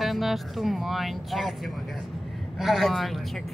Это наш туманчик, мальчик.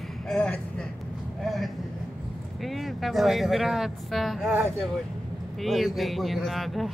Ты Давай, играться. Еды не надо,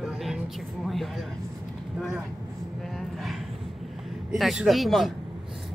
любимчик мой. Иди Так, сюда, иди. Туман.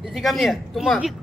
Иди ко мне, Туман. Иди...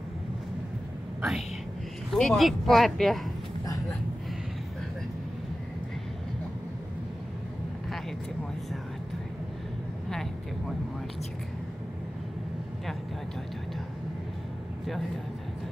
Ай, Туман. иди к папе. Ай, ты мой золотой. Ты мой мальчик. Да, да, да, да, да. Да, да, да,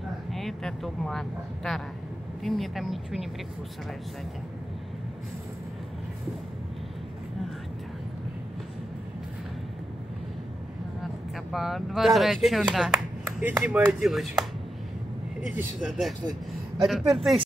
да, да. Это туман. Тара, ты мне там ничего не прикусываешь сзади. Два Тарочка, иди драчуна. сюда. Иди, моя девочка. Иди сюда, да, стой. А Да. теперь ты